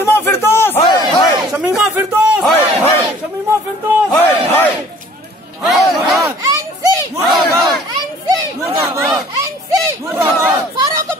शमीमा फिरदौस शमीमा फिरदौस शमीमा फिरदौस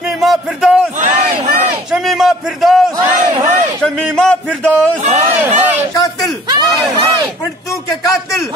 शमीमा फिरदौस शमीमा फिरदौस शमीमा फिरदौस कातिल पंटू के कातिल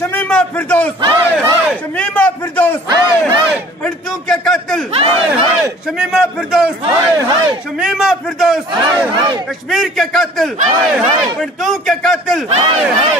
शमीमा फिरदौस शमीमा पंटू के कातिल शमीमा फिरदौस शमीमा फिरदौस कश्मीर के कातिल। पंडितों के कातिल।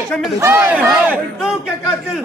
शमिल पंडितों के कातिल।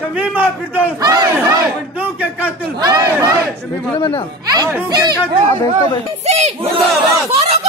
शमीमा फिरदौस। पंडितों के कातिल। शमीमा पंडितों के कातिल। फारूक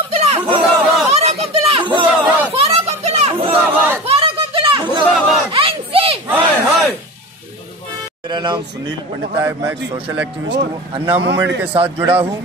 मेरा नाम सुनील पंडिता है, मैं एक सोशल एक्टिविस्ट हूँ, अन्ना मूवमेंट के साथ जुड़ा हूँ।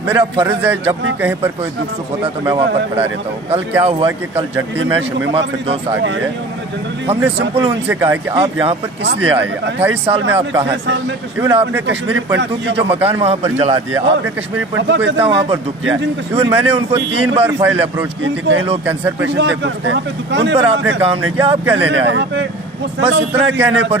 मेरा फ़र्ज़ है, जब भी कहीं पर कोई दुख सुख होता है तो मैं वहाँ पर खड़ा रहता हूँ। कल क्या हुआ कि कल जगदी में शमीमा फिरदौस आ गई है। हमने सिंपल उनसे कहा है कि आप यहाँ पर किस लिए आए अट्ठाईस साल में आप कहाँ थे? इवन आपने कश्मीरी पंडितों की जो मकान वहाँ पर जला दिया, आपने कश्मीरी पंडितों को इतना वहाँ पर दुख किया इवन मैंने उनको तीन बार फ़ाइल अप्रोच की थी, कई लोग कैंसर पेशेंट थे कुछ थे उन पर आपने काम नहीं किया, आप क्या लेने आए? बस इतना कहने पर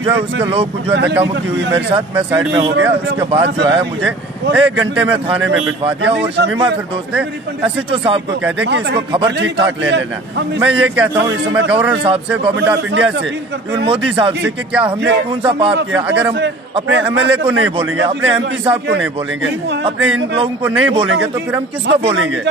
जो है उसके लोग कुछ जो है धक्का मुक्की हुई मेरे साथ मैं साइड में हो गया उसके बाद जो है मुझे एक घंटे में थाने में बिठवा दिया और शमीमा फिर दोस्त ने एस एच ओ साहब को कह दिया कि इसको खबर ठीक ठाक ले लेना मैं ये कहता हूँ इस समय गवर्नर साहब से गवर्नमेंट ऑफ़ इंडिया से इवन मोदी साहब से कि क्या हमने कौन सा पाप किया अगर हम अपने एमएलए को नहीं बोलेंगे अपने एमपी साहब को नहीं बोलेंगे अपने इन लोगों को नहीं बोलेंगे तो फिर हम किसको बोलेंगे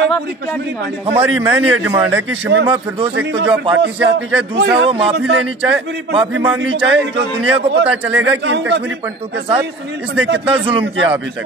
हमारी मेन ये डिमांड है कि शमीमा फिरदौस एक तो जो पार्टी से आती चाहिए दूसरा वो माफ़ी लेनी चाहिए माफ़ी मांगनी चाहिए जो दुनिया को पता चलेगा कि इन कश्मीरी पंडितों के साथ इसने कितना जुल्म किया अभी तक।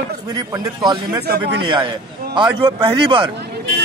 कश्मीरी पंडित कॉलोनी में कभी भी नहीं आए। आज वो पहली बार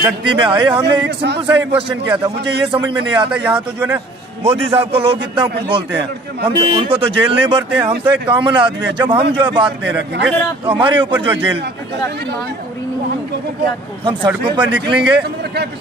जगती में आए। हमने एक सिंपल सा एक क्वेश्चन किया था। मुझे ये समझ में नहीं आता। यहाँ तो जो है ना मोदी साहब को लोग इतना कुछ बोलते हैं। हम तो, उनको तो जेल नहीं भरते हैं। हम तो एक कॉमन आदमी है। जब हम जो है बात नहीं रखेंगे तो हमारे ऊपर जो जेल अगर आपकी मांग पूरी नहीं होगी तो क्या हम सड़कों पर निकलेंगे।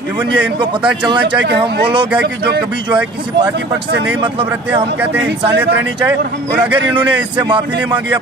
इवन ये इनको पता चलना चाहिए कि हम वो लोग हैं कि जो कभी जो है किसी पार्टी पक्ष से नहीं मतलब रखते हैं। हम कहते हैं इंसानियत रहनी चाहिए और अगर इन्होंने इससे माफ़ी नहीं मांगी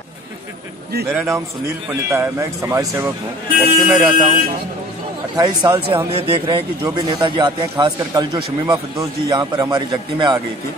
मेरा नाम सुनील पंडिता है। मैं एक समाज सेवक हूँ। व्यक्ति में रहता हूँ। अट्ठाईस साल से हम ये देख रहे हैं कि जो भी नेताजी आते हैं, खासकर कल जो शमीमा फिरदौस जी यहाँ पर हमारी जगती में आ गई थी,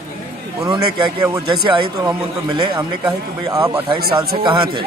उन्होंने क्या किया, वो जैसे आई तो हम उनको मिले। हमने कहा कि भाई आप अट्ठाईस साल से कहाँ थे?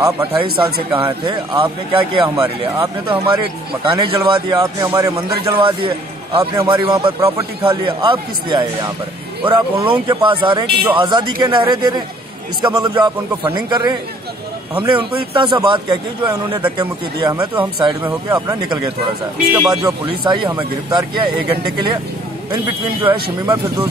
आप 28 साल से कहाँ थे? आपने क्या किया हमारे लिए? आपने तो हमारे मकाने जलवा दिए, आपने हमारे मंदिर जलवा दिए, आपने हमारी वहाँ पर प्रॉपर्टी खा लिया आप किस लिए आए यहाँ पर? और आप उन लोगों के पास आ रहे हैं कि जो आज़ादी के नहरे दे रहे हैं। इसका मतलब जो आप उनको फंडिंग कर रहे हैं? हमने उनको इतना सा बात कह के जो है उन्होंने धक्के मुक्की दिया हमें तो हम साइड में होकर अपना निकल गए थोड़ा सा। उसके बाद जो पुलिस आई हमें गिरफ़्तार किया एक घंटे के लिए। इन बिटवीन जो है शमीमा फिरदौस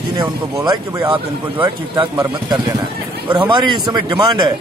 जी ने उनको बोला कि भाई आप इनको जो है ठीक ठाक मरम्मत कर लेना है। और हमारी इस समय डिमांड है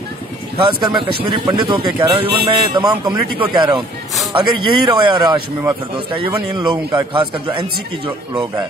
खासकर मैं कश्मीरी पंडित होकर कह रहा हूँ इवन मैं तमाम कम्युनिटी को कह रहा हूँ अगर यही रवैया रहा शमीमा फिरदौस का इवन इन लोगों का खासकर जो एनसी की जो लोग है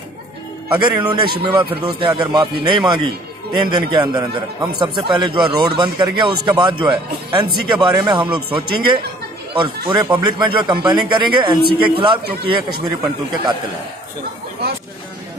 अगर इन्होंने शमीमा फिरदौस ने अगर माफ़ी नहीं मांगी तीन दिन के अंदर अंदर। हम सबसे पहले जो है रोड बंद करेंगे, उसके बाद जो है एनसी के बारे में हम लोग सोचेंगे और पूरे पब्लिक में जो है कंपेनिंग करेंगे एनसी के खिलाफ, क्योंकि ये कश्मीरी पंटू के कातिल है।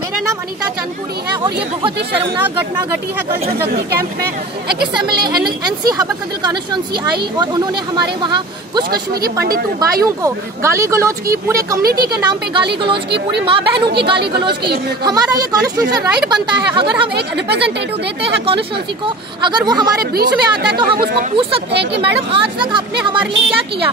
मेरा नाम अनीता चंदपुरी है और ये बहुत ही शर्मनाक घटना घटी है कल जगती कैंप में। Ex M L NC Habakadal constituency आई और उन्होंने हमारे वहाँ कुछ कश्मीरी पंडित, भाइयों को गाली गलौज की, पूरे कम्युनिटी के नाम पे गाली गलौज की, पूरी माँ बहनों की गाली गलौज की। हमारा ये कॉन्स्टिट्यूशन राइट बनता है। अगर हम एक रिप्रेजेंटेटिव देते हैं कॉन्स्टिट्यूंसी को, अगर वो हमारे बीच में आता है तो हम उसको पूछ सकते हैं कि, मैडम, आज तक आपने हमारे लिए क्या किया?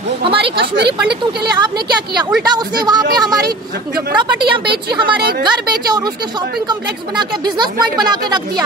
हमारी कश्मीरी पंडितों के लिए आपने क्या किया? उल्टा उसने वहाँ पे हमारी प्रॉपर्टियाँ बेची, हमारे घर बेचे और उसके शॉपिंग कम्प्लेक्स बना के बिज़नेस पॉइंट बना के रख दिया।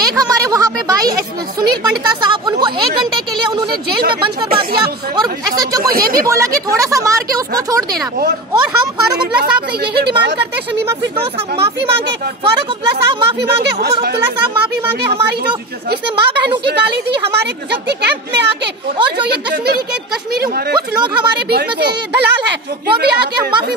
एक हमारे वहाँ पे भाई सुनील पंडिता साहब, उनको एक घंटे के लिए उन्होंने जेल में बंद करवा दिया और एसएचओ को ये भी बोला कि थोड़ा सा मार के उसको छोड़ देना। और हम फारूक अब्दुल्ला साहब से यही डिमांड करते हैं, शमीमा हम माफ़ी मांगे। फारूक अब्दुल्ला साहब माफ़ी मांगे, उमर अब्दुल्ला साहब माफ़ी मांगे। हमारी जो, इसने माँ बहनों की गाली दी, हमारे जगती कैंप में आके। और जो ये कश्मीरी के, कश्मीरी कुछ लोग हमारे बीच में से दलाल है, वो भी आके माफ़ी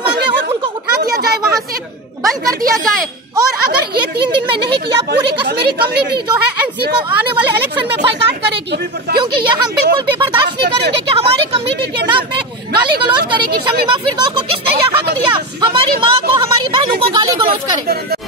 मांगे और उनको उठा दिया जाए वहाँ से। बंद कर दिया जाए। और अगर ये तीन दिन में नहीं किया, पूरी कश्मीरी कम्युनिटी जो है एनसी को आने वाले इलेक्शन में बाइकाट करेगी। क्योंकि ये हम बिल्कुल भी बर्दाश्त नहीं करेंगे कि हमारी कम्युनिटी के नाम पे गाली गलौज करेगी। शमीमा फिरदौस को किसने यह हक दिया? हमारी माँ को, हमारी बहनों को गाली गलौज करे।